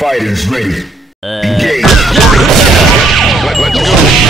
Fighters ready. Engage. Let, let's go.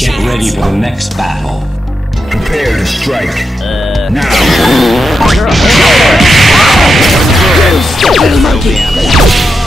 Get ready for the next battle. Prepare to strike. Uh, now. Monkey.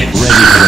Get ready.